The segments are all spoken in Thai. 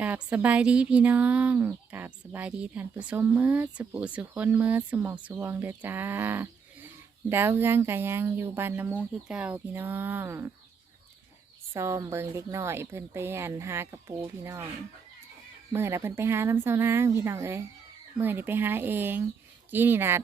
กราบสบายดีพี่น้องกราบสบายดีท่านผู้ชมเมื่อสปูสุคนเมื่อสมองสวงเด้อจ้า ดาวเรืองกันยังอยู่บ้านน้ำมงคือเก่าพี่น้องซ้อมเบิงเด็กหน่อยเพิ่นไปอันหากระปูพี่น้องเมื่อแล้วเพิ่นไปหาน้ำเสานางพี่น้องเอ้ยเมื่อนี่ไปหาเอง กี้นี่นัด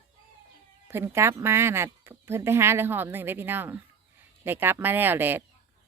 เพิ่นกลับมานัดเพิ่นไปหาเลยหอมหนึ่งได้พี่น้องเลยกลับมาแล้วแหละ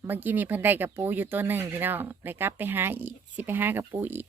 เมื่อกี้นี้เพิ่นได้กระปูอยู่ตัวหนึ่งพี่น้องเลยกลับไปหาอีกสิไปหากระปูอีก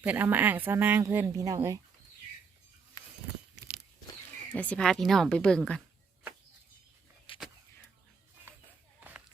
เพิ่นเอามาอ่างเสานางเพิ่นพี่น้องเอ้ยเดี๋ยวสิพาพี่น้องไปเบิ่งก่อน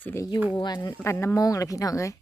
สิได้อยู่วันปันน้ำโมงเลยพี่น้องเอ้ย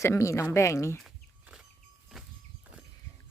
จะมีน้องแบ่งนี่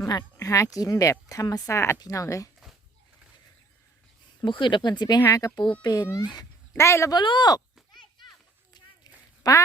มักหากินแบบธรรมชาติพี่น้องเอ้ยบุคือแล้วเพิ่นสิไปหากระปูเป็น ได้แล้วบ่ลูก ป้า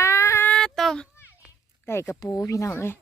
โตได้กระปูพี่น้องเอ้ย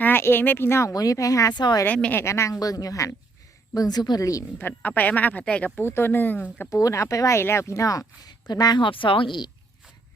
หาเองได้พี่น้องบนนี้ไปหาซอยได้แม่ก็นั่งเบิ่งอยู่หันเบิ่งสุเพิ่นหลินเอาไปเอามาผัดแต่กระปูตัวหนึ่งกระปูนะเอาไปไหว้แล้วพี่น้องเพิ่นมาหอบสองอีก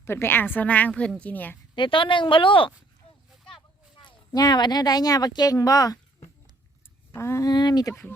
เพิ่นไปอ่างเสานางเพิ่นกี่เนี่ยได้ตัวหนึ่งบ่ลูกย่าว่าเนื้ได้ย่าว่าเก่งบ่ป้ามีแต่ผู้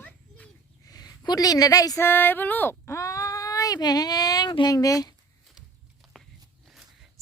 ขุดลินแล้วได้เซยบ่ลูกอ้อยแพงแพงเด้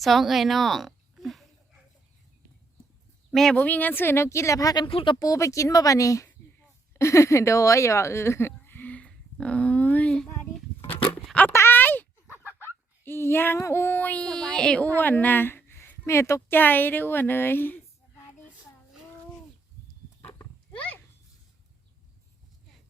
สองเอ้ยน้อง แม่บ่มีเงินซื้อแนวกินแล้วพากันขุดกระปูไปกินบ่บัดนี้โดยอย่าบอกเออโอ้ยเอาตาย อียังอุ้ยไอ้อ้วนนะแม่ตกใจได้ออ้วนเลย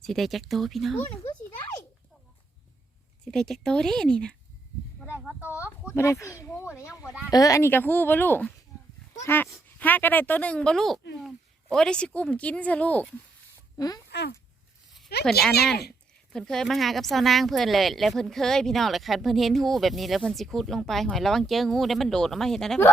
สิได้จักโตพี่น้องสีได้สิได้จักโตเด้นี่นะ โตคุดบ่ได้มาสี่หูแล้วยังบ่ได้เออ อันนี้กับคู่บ่ลูกห้าห้าก็ได้ตัวหนึ่งบ่ลูก โอ้ยได้สิกลุ่มกินซะลูกอืมอ้าวเพิ่นอันนั้นเพิ่นเคยมาหากับสาวนางเพิ่นเลย แล้วเพิ่นเคยพี่น้องแล้วคันเพิ่นเห็นหูแบบนี้แล้วเพิ่นสิขุดลงไปหอยระวังเจองูได้มันโดดออกมาเห็นอะไรบ่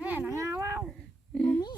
แม่นะงาว้าวบ่มี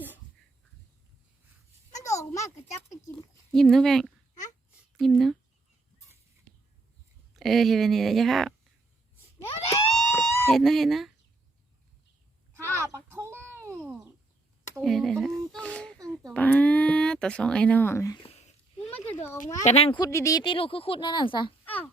มันโดดมากก็จับไปกิน ยิ้มหนูแบงฮะยิ้มหนูเออเห็นแบบนี้แล้วจ้ะค่ะเดี๋ยวดิ เห็นนะเห็นนะท่าปักทุ่งตุ้งเออได้ตุ้ละงตุ้งตุ้งตุ้งป้าต่อสองไอ้น้องมันกระโดดออกมาก็นั่งขุดดีๆติลูกคือขุดเนั่นนั่นซะอ้าว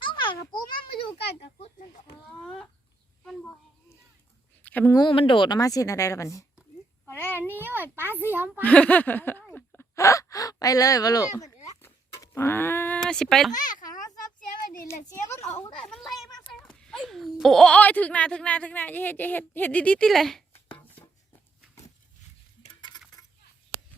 เอาหากระปูมันมาอยู่ใกล้กับคุดมันก็เออมันบ่คันงูมันโดดออกมาเช่นอะไรล่ะบัดนี้ก็ได้อันนี้ไว้ปลาเสียมปลาไปเลยบ่ลูกแม่ป้าสิไป ขาซับเสียไปดิแล้วเสียมันออกได้มันไล่มาใส่โอ้ยถึงนาถึงนาถึงนาเฮ็ดเฮ็ดเฮ็ดดีๆติเลย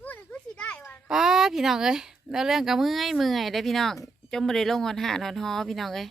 พูดหนึ่งคือสีได้วะป้าพี่น้องเอ้ยแล้วเรื่องก็เมื่อยเมื่อยได้พี่น้องจมบ่ได้ลงหอนหาหอนฮอพี่น้องเอ้ย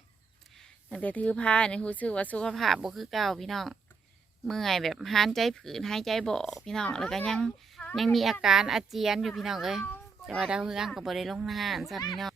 ตั้งแต่ถือผ้าในี่รู้สึกว่าสุขภาพบ่คือเก่าพี่น้องเมื่อยแบบหานใจผืนหายใจบ่อกพี่น้องแล้วก็ยังยังมีอาการอาเจียนอยู่พี่น้องเอ้ยแต่ว่าดาวเรืองก็บ่ได้ลงหานซ้ำพี่น้อง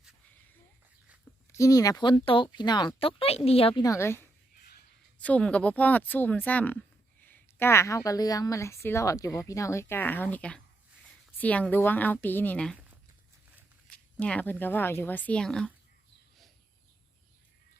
กินนี่นะพ้นตกพี่น้องตกน้อยเดียวพี่น้องเอ้ยซุ่มกับบ่พอดซุ่มซ้ำกล้าเฮากับเรื่องมาเลยสิรอดอยู่บ่พี่น้องเอ้ยกล้าเฮานี่กะเสี่ยงดวงเอาปีนี่นะย่าเพิ่นก็เว่าอยู่ว่าเสี่ยงเอา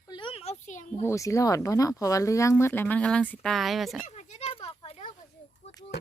คุณลืมเอาเสียงโอ้โหสิรอดบ่เนาะเพราะว่าเรื่องมืดแล้วมันกำลังสิตายว่าซะเขาจะได้บอกเขาเด้อเขาจะพูดพูด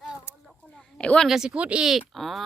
เออคนละคนละไอ้อ้วนก็สิคุดอีก อ้อ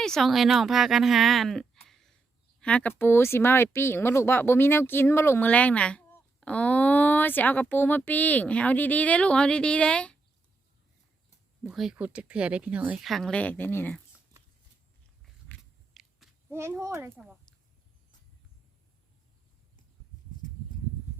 ยสองไอ้น้องพากันหาอัน หากระปูสิมาไว้ปิ้งบ่ลูกบ่บ่มีแนวกินบ่ลูกมื้อแรงน่ะโอ้ยสิเอากระปูมาปิ้งให้เอาดีๆได้อลูกเอาดีๆได้บ่เคยขุดจักเทื่อได้พี่น้องเอ้ยครั้งแรกได้นี่นะเห็นหูเลยสมอง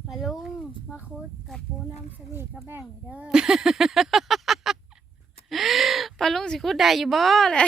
มาลุงมาคุดกับปูน้ำสวีกระแบ่งเด้อปลาลุงสิคุดได้อยู่บ่แหละ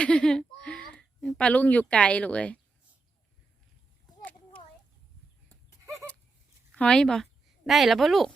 ปลาลุงอยู่ไกลลูกเอ้ย หอยบ่ได้แล้วบ่ลูก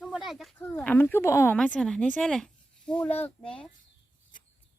น้องบ่ได้จักเถื่ออะมันคือบ่ออกมาซะนะนี่ใช่เลยหูเลิกเด้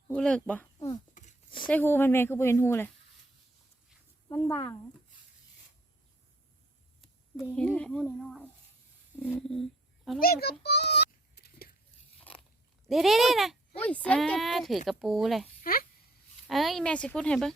หูเลิกบ่อืมใช่หูมันแม่คือบ่เห็นหูเลย มันบางเด้เห็นแล้วหูน้อยอืมเอาลงมาเด้เด้เด้นะๆอุ้ยเสียอ่างเก็บเก็บถือกระปูเลยฮะเอ้ยแม่สิคุดให้เบิ่ง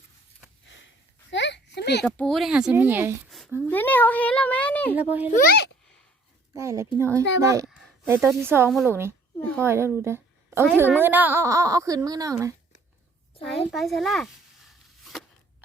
ฮะ สถืมิอกระปูได้หาสมีเอ้ยเบิ่งเดี๋ยวนี้เขาเห็นแล้วแม่นี่เห็นแล้วบ่เห็นแล้วบ่ได้แล้วพี่น้องเอ้ยได้บ่ได้ได้ตัวที่สองบ่ลูกนี่ค่อยแล้วรู้เด้อเอาถึงมือน้องเอาเอาเอาขึ้นมือน้องนะใส่ไปใส่ละ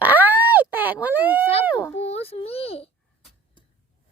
อ้ายแตกมาแล้วซับกับปูสมี่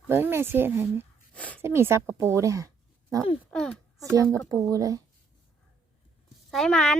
เบิ้งแม่เสียให้ไหมจะมีซับกระปูด้วยค่ะอืมเออเสียงกระปูเลยใส่มัน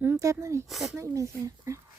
อืมจับหน่อยนี่จับหน่อยแม่เสียอะทาน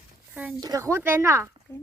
กระคุดเป็นหรอเป็น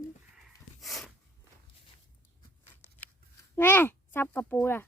แม่ซับกับปูล่ะ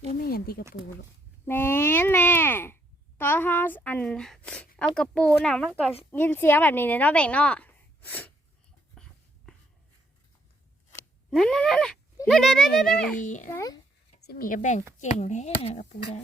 แล้วแม่ยันตีกระปูหรอกแม่นแม่ตอนเขาอัน เอากระปูน่ะมันก็ยินเสียงแบบนี้เลยเนาะแบ่งเนาะนั่นนั่นนั่นนั่นเด้อเด้อเด้อเด้อจะมีกระแบ่งเก่งแท้กระปูได้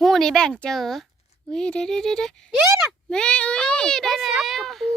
หูนี่แบ่งเจออุ้ยเด้เด้เด้เด้เย้น่ะ แม่อุ้ยได้แล้วกระปู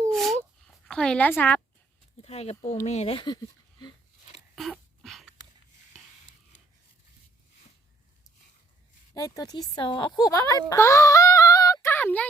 ข่อยแล้วซับไทยกระปูแม่เด้อได้ตัวที่สองเอาขู่มาไว้ปะป้อกล้ามใหญ่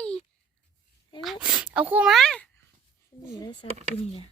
เห็นไหมเอาคู่มาจะมีได้ซับกินนี่นะ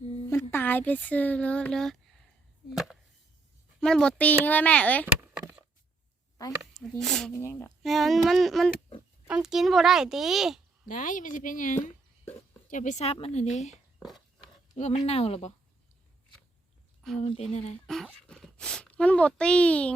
อืมมันตายไปซื้อเลยเลยมันบดตีงเลยแม่เอ้ยไปวันนี้ก็บ่เป็นหยังดอกแม่มันมันมัน มันกินบ่ได้ตีได้มันจะเป็นหยังจะไปซับมันเหรอเด้หรือว่ามันเน่าหรอบ่หรือว่ามันเป็นอะไรมันบดตีง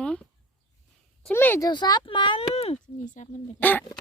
ฉันไม่จะซับมันจะมีซับมันแบบ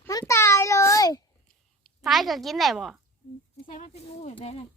มันตายเลยตายก็กินได้บ่ไม่ใช่มันเป็นงูแบบนั้นนะ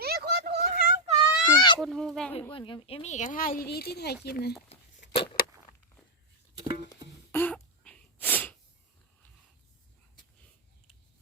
นี่คุณหูห้ามก่อนคุณหูแบงโอ้ยอ้วนกับเอมี่กับถ่ายดีๆที่ถ่ายคลิปนะ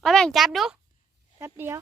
เอา แบ่งจับดูแป๊บเดียว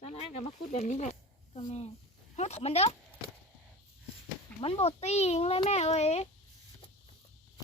ตอนนั้นกับมาคุดแบบนี้แหละก็แม่เอาถอดมันเดียวมันบดตีงเลยแม่เอ้ย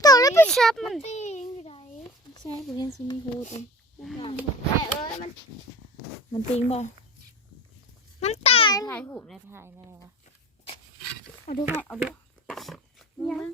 เต่าแล้วไปซับมันตีงอยู่ไหนไม่ใช่เป็นยังซิมีฮูดเลยแม่เอ้ยมัน มันติงบ่มันตายถ่ายหูปในถ่ายอะไรวะเอาดูแม่เอาดูยัง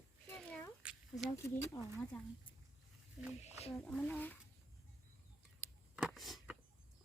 เขาใช้คีดินออกมาจังเออเปิดเอามันออก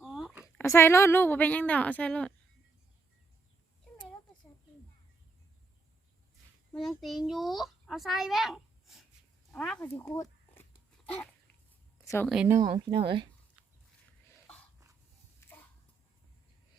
อ๋อ เอาใส่รถลูกบ่เป็นหยังดอกเอาใส่รถทำไมเราไปซับมันมันยังตีงอยู่ เอาใส่แบงเอามาขอสิคูดสองเอ้ยน้องพี่น้องเอ้ย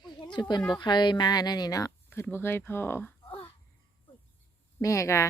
อุ้ยเห็นสุเพิ่นบ่เคยมานั่นนี่เนาะเพิ่นบ่เคยพอแม่ก็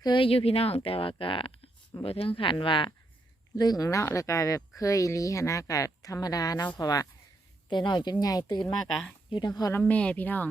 เคยอยู่พี่น้องแต่ว่าก็บ่ถึงขั้นว่าลึงเนาะแล้วก็แบบเคยอีหลีหั้นนะก็ธรรมดาเนาะเพราะว่า แต่หน้อยจนใหญ่ตื่นมากอะอยู่ทั้งพ่อและแม่พี่น้อง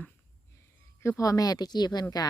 คือพ่อแม่ตะกี้เพิ่นกะ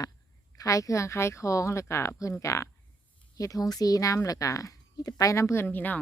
ขายเครื่องขายของแล้วก็เพิ่นกะเฮ็ดทงซีน้ำแล้วก็มีแต่ไปน้ำเพิ่นพี่น้อง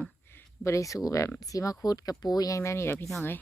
บ่ได้สู่แบบสีมาคุดกระปูอหยังนั่นนี่แหละพี่น้องเอ้ย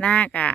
หน้ากะ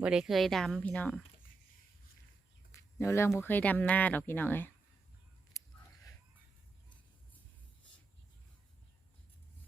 บ่ได้เคยดำพี่น้องเนื้อเรื่องบ่เคยดำหน้าดอกพี่น้องเอ้ย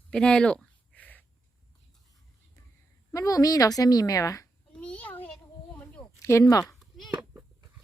เป็นไงลูก มันบ่มีดอกแซมีแม่วะมันมีเอาเห็นหูมันอยู่เห็นบ่นี่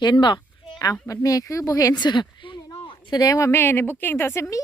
เห็นบ่เห็นเอามันแม่คือบ่เห็นซะดูหน่อยแสดงว่าแม่เนี่ยบ่เก่งต่อแซมี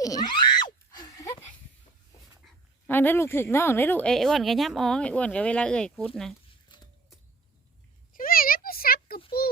วางเด้อลูกถึกน้องเด้อลูกไอ้อ้วนก็ยับอ้องไอ้อ้วนก็เวลาเอ่ยคุดนะๆทำไมได้ไปซับกับปู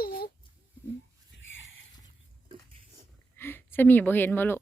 แซมีบ่เห็นบ่ลูก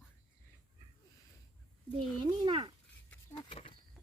เดนี่น่ะ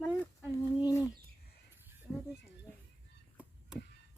มันอันนี้นี่ ไม่ได้ใส่เลย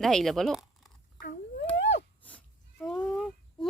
ได้อีกแล้วบ่ลูกเอ้าอืม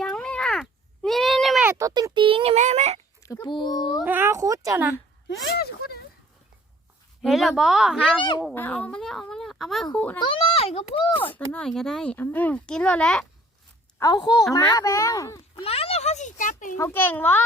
ยังไม่น่ะ นี่นี่นี่แม่ตัวติงติงๆนี่แม่แม่กระปูเอาคุดเจ้านะเห็นแล้วบ่ห้าหูเอาเอามาแล้วเอามาแล้วเอามาคู่นะตัวน้อยก็พูดตัวน้อยก็ได้เอามาอืมกินแล้วแหละเอาคู่เอามามาแบงมาแล้วเขาสิจับเขาเก่งบ่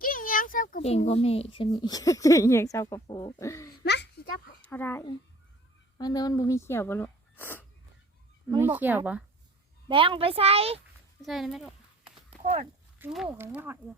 เก่งยังซับกับเก่งกว่าแม่อีกแซมีเก่งอย่างเจ้ากระปูมาสิจับเขาได้ วางเด้อมันบ่มีเขียวบ่ลูกมันมีบอกเขียวบ่แบงไปใส่ใช่ไหมลูกโคตรจมูกกันหน่อยอยู่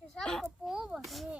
จะซับกับปูบ่นี่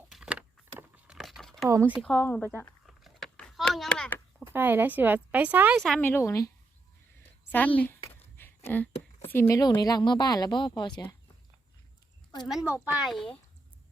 พอมึงสิคล้องหรือเปล่าจ๊ะห้องยังไงพอใกล้แล้วสิว่าไปซ้ายซ้ำไหมลูกนี่ซ้ำไหมเออสิไหมลูกนี่หลังเมื่อบ้านแล้วบ่พอเชียวเอ้ยมันบอกไป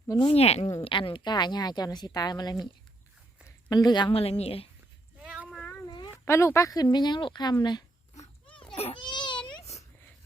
มันนู้นแหย่อันอันกล้าหญ้าเจ้าน่ะสิตายมาแล้วมี มันเหลืองมาเลยมีเอ้ย แม่เอามาแม่ ป้าลูกป้าขึ้นไปยังลูกคำเลยอยากกิน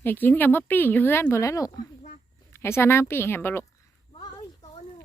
อยากกินกับมะปิ้งอยู่เพื่อนบ่แล้วลูกผิดละให้ชาวนางปิ้งให้บ่ลูกว่าเอาอีกตัวหนึ่ง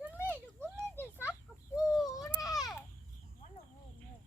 จะไม่จะกูไม่จะซับกับปูแท้ว่าหนูเห็นเลย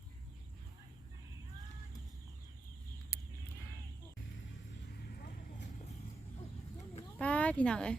ไป้าพี่น้องเอ้ย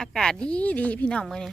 อากาศดีดีพี่น้องมื้อนี้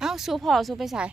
เอ้า สู้พ่อสู้ไปใส่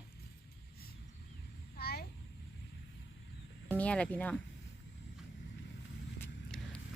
ใช่เมียอะไรพี่น้อง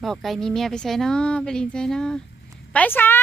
บอกไก่มีเมียไปใส่เนาะไปลินใส่เนาะไปใส่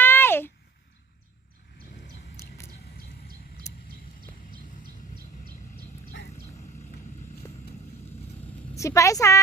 สิไปใส่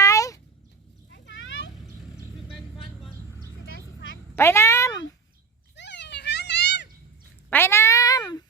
ไปน้ซื้อยังไงห้ามน้ำไปน้ำ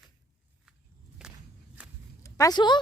ไปสู้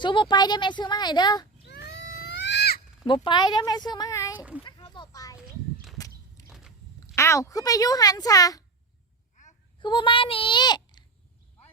สู้บ่ไปเดี๋ยวแม่ซื้อมาให้เด้อบ่ไปเดี๋ยวแม่ซื้อมาให้ำเขาบอกไปอ้าวคือไปอยูหันซะคือบ่มานี้พ่อ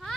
พ่อ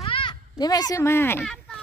พ่อเดี๋ยวแม่ซื้อมาให้ตามต่อ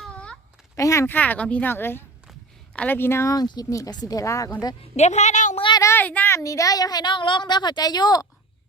ไปหันข่าก่อนพี่น้องเอ้ยอะไรพี่น้องคลิปนี้กับซิเดล่าก่อนเด้อเดี๋ยวพาน้องเมื่อเด้อน้ำนี่เด้ออย่าให้น้องลงเด้อเข้าใจอยุ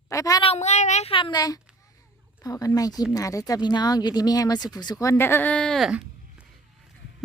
ไปพาน้องเมื่อยไหมคำเลย พอกันใหม่คลิปหนาเด้อจ้าพี่น้อง อยู่ดีมีแห้งมาสุขสุขคนเด้อ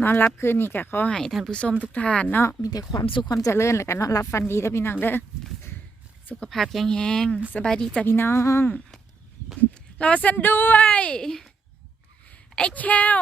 นอนรับคืนนี้กับขอให้ท่านผู้ชมทุกท่านเนาะมีแต่ความสุขความเจริญแล้วกันนอนรับฟันดีเด้อพี่น้องเด้อสุขภาพแข็งแรงสบายดีจ้าพี่น้องรอฉันด้วย ไอ้แค้ว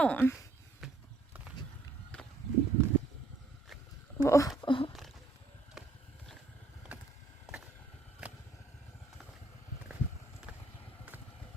โอ้โอ้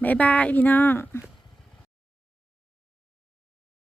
บายบายพี่น้อง